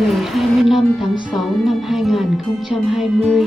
ngày 25 tháng 6 năm 2020.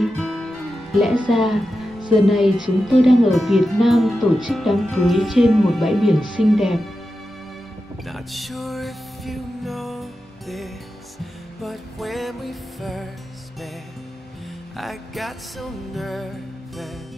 Lẽ ra, giờ này chúng tôi đang ở Việt Nam tổ chức đám cưới trên một bãi biển xinh đẹp. Sure you know this, met, I got so nervous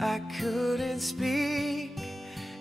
I couldn't speak.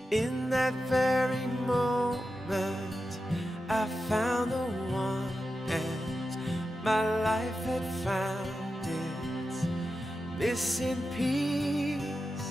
In that very moment, I found my life had found its missing piece.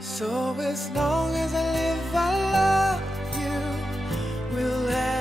So as long as I live, I love you. We'll heaven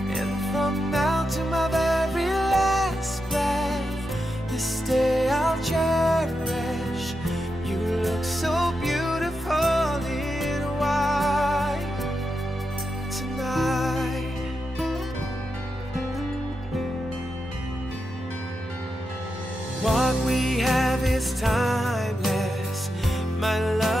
What we have is timeless. My love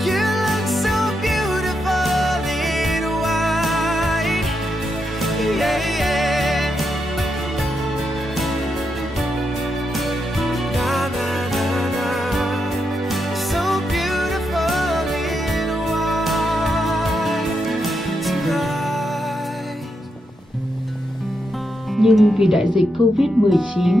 Nhưng vì đại dịch Covid-19,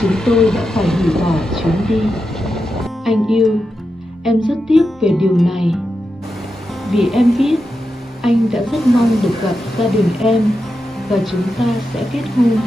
chúng tôi đã phải hủy bỏ chuyến đi. Anh yêu, em rất tiếc về điều này. Vì em biết anh đã rất mong được gặp gia đình em và chúng ta sẽ kết hôn.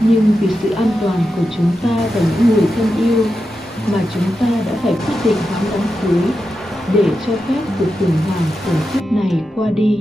Nhưng vì sự an toàn của chúng ta và những người thân yêu mà chúng ta đã phải quyết định hoãn đám cưới để cho phép cuộc khủng hoảng khủng khiếp này qua đi.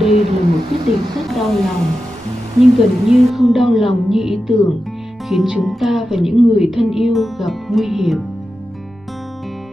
Đây là một quyết định rất đau lòng, nhưng gần như không đau lòng như ý tưởng khiến chúng ta và những người thân yêu gặp nguy hiểm.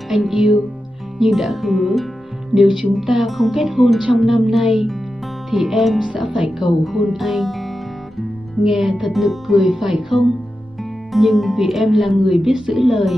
Anh yêu, nhưng đã hứa nếu chúng ta không kết hôn trong năm nay thì em sẽ phải cầu hôn anh. Nghe thật nực cười phải không? Nhưng vì em là người biết giữ lời,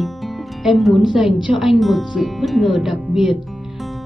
em muốn dành cho anh một sự bất ngờ đặc biệt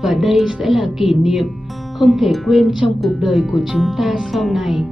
và đây sẽ là kỷ niệm không thể quên trong cuộc đời của chúng ta sau này.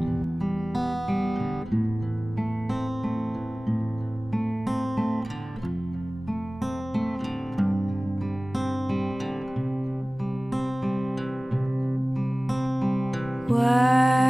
Why?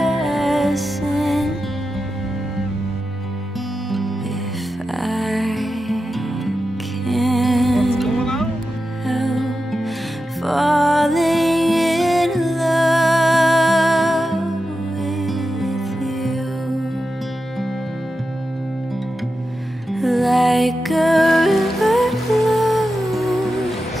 like a river flows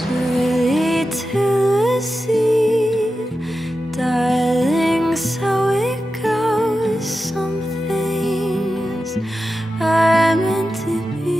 to the sea, darling. So it goes. Some things are meant to be.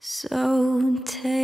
So take.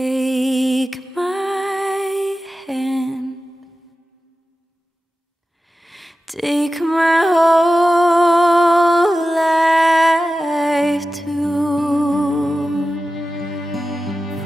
Take my whole life too,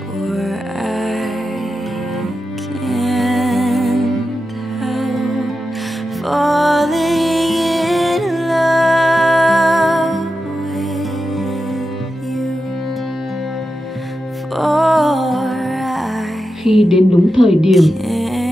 for I can't help falling in love with you. For I Khi đến đúng thời điểm,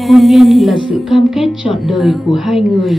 hôn nhân là sự cam kết trọn đời của hai người.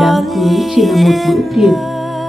Đám cưới chỉ là một bữa tiệc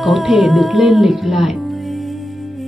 có thể được lên lịch lại.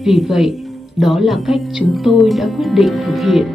Vì vậy, đó là cách chúng tôi đã quyết định thực hiện.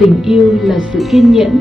Tình yêu là sự kiên nhẫn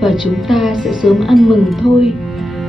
và chúng ta sẽ sớm ăn mừng thôi.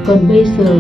Còn bây giờ,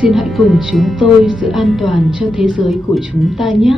xin hãy cùng chúng tôi giữ an toàn cho thế giới của chúng ta nhé.